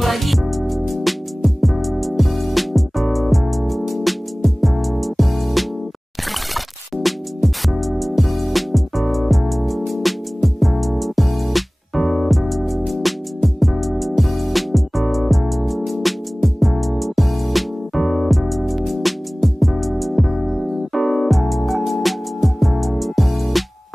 ketemu lagi.